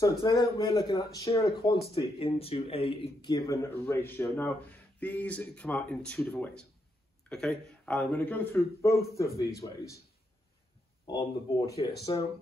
So today we're looking at sharing a quantity into a given ratio. Now, these come out in two different ways, okay? And we're gonna go through both of these ways on the board here. So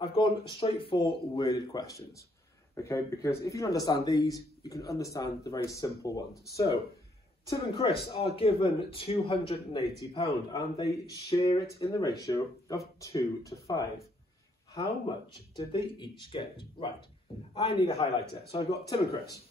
I've gone straight for worded questions, okay? Because if you understand these, you can understand the very simple ones. So Tim and Chris are given £280 and they share it in the ratio of 2 to 5. How much did they each get? Right, I need a highlighter. So I've got Tim and Chris.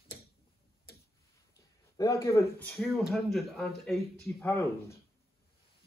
They are given £280.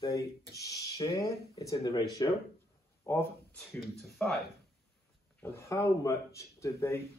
They share it in the ratio of 2 to 5. And how much did they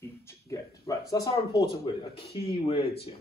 each get? Right, so that's our important word, a key word here.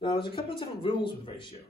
Now, there's a couple of different rules with ratio.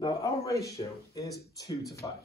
Now, our ratio is 2 to 5.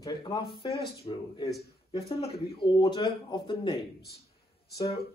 Okay, and our first rule is we have to look at the order of the names. So,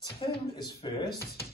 Tim is first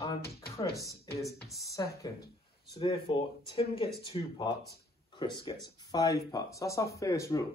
and Chris is second. So therefore, Tim gets two parts, Chris gets five parts. That's our first rule.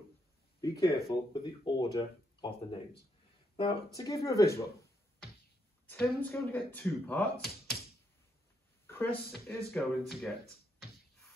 Be careful with the order of the names. Now, to give you a visual, Tim's going to get two parts. Chris is going to get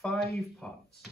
five parts.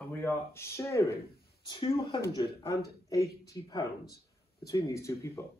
And we are sharing £280 between these two people.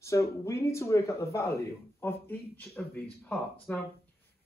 So we need to work out the value of each of these parts. Now,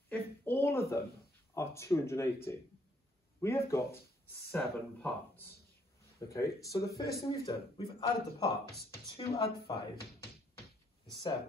if all of them are 280, we have got seven parts. Okay, so the first thing we've done, we've added the parts. 2 add 5 is 7.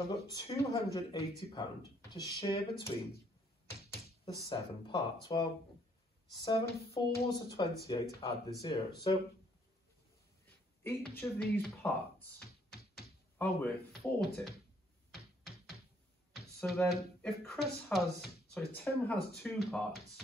I've got £280 to share between the seven parts. Well, 7 fours are 28, add the 0. So each of these parts are worth 40. So then if Chris has, sorry, Tim has two parts,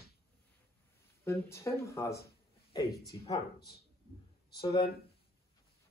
then Tim has 80 pounds. So then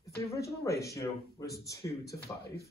if the original ratio was 2 to 5,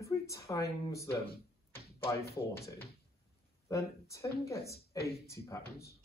if we times them by 40, then Tim gets 80 pounds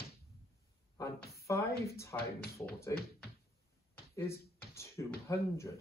and 5 times 40 is 200.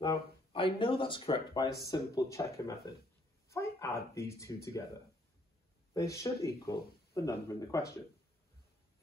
Now, I know that's correct by a simple checker method. If I add these two together, they should equal the number in the question.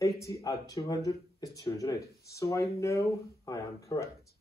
80 add 200 is 280. So I know I am correct.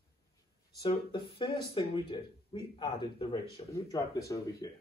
So the first thing we did, we added the ratio. Let me drag this over here.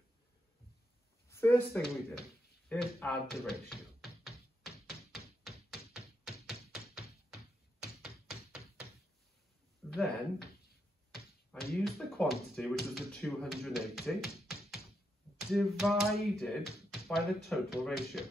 First thing we did is add the ratio. Then I use the quantity, which is the 280, divided by the total ratio.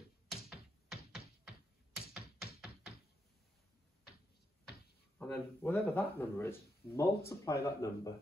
And then whatever that number is, multiply that number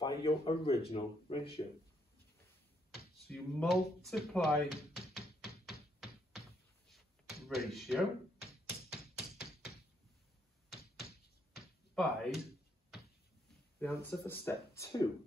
by your original ratio. So you multiply ratio by the answer for step two.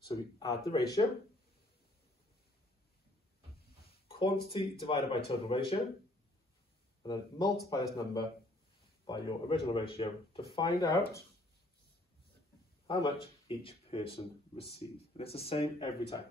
So we add the ratio, quantity divided by total ratio, and then multiply this number by your original ratio to find out how much each person received. And it's the same every time.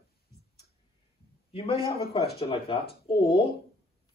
You may have a question like that, or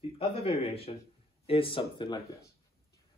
the other variation is something like this.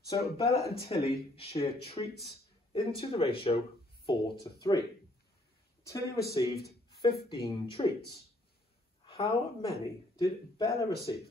So Bella and Tilly share treats into the ratio 4 to 3. Tilly received 15 treats. How many did Bella receive?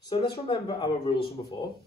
So let's remember our rules from before.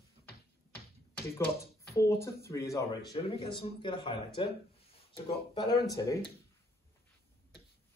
We've got 4 to 3 is our ratio. Let me get some get a highlighter. So we've got Bella and Tilly.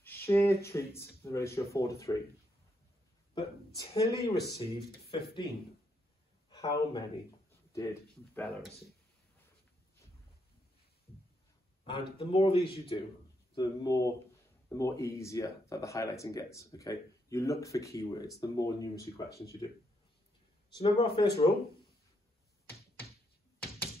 Share treats in the ratio 4 to 3. But Tilly received 15. How many did Bella receive? And the more of these you do, the more the more easier that the highlighting gets, okay? You look for keywords, the more numeracy questions you do. So remember our first rule?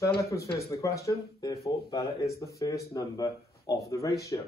Bella comes first in the question, therefore Bella is the first number of the ratio.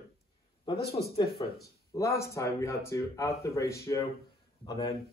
Now this one's different. Last time we had to add the ratio and then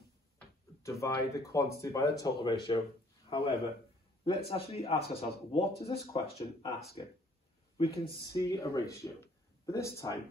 divide the quantity by the total ratio. However, let's actually ask ourselves, what is this question asking? We can see a ratio, but this time,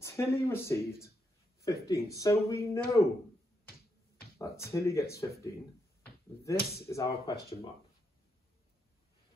Tilly received 15. So we know that Tilly gets 15. This is our question mark.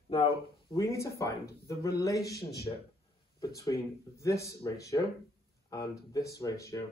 Now, we need to find the relationship between this ratio and this ratio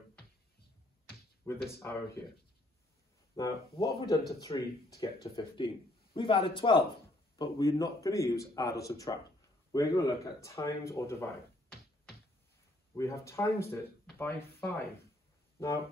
with this arrow here. Now, what have we done to 3 to get to 15? We've added 12, but we're not going to use add or subtract. We're going to look at times or divide. We have times it by 5. Now,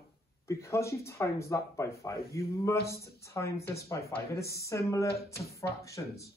because you've times that by 5, you must times this by 5. It is similar to fractions.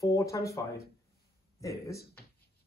4 times 5 is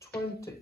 20.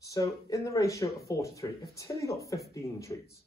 So in the ratio of 4 to 3, if Tilly got 15 treats,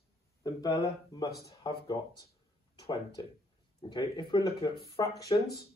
then Bella must have got 20. Okay, if we're looking at fractions,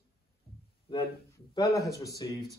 then Bella has received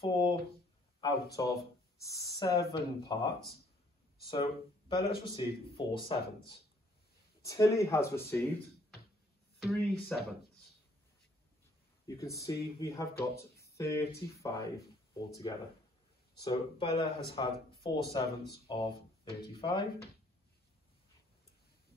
4 out of 7 parts. So Bella has received 4 sevenths. Tilly has received 3 sevenths. You can see we have got 35 altogether. So Bella has had 4 sevenths of 35.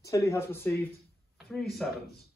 Tilly has received 3 sevenths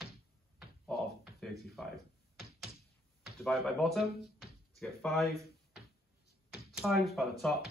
of 35. Divide by bottom to get 5 times by the top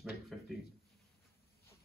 to make 15.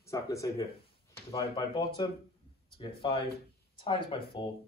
Exactly the same here. Divide by bottom to get 5 times by 4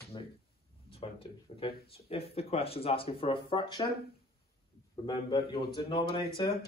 to make 20. Okay, so if the question is asking for a fraction, remember your denominator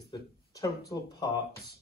is the total parts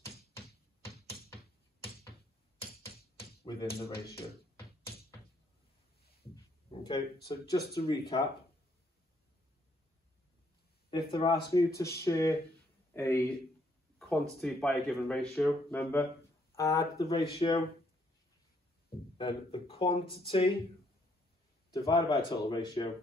within the ratio. Okay, so just to recap, if they're asking you to share a quantity by a given ratio, remember, add the ratio, then the quantity divided by total ratio,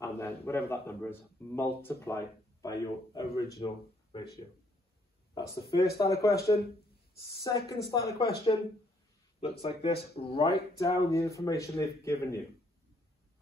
and then whatever that number is, multiply by your original ratio. That's the first of question. Second of question looks like this. Write down the information they've given you.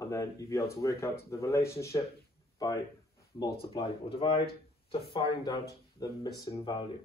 And then you'll be able to work out the relationship by multiply or divide to find out the missing value.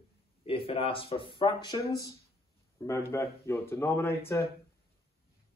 If it asks for fractions, remember your denominator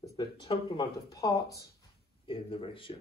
is the total amount of parts in the ratio.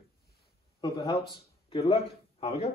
Hope that helps. Good luck. Have a go.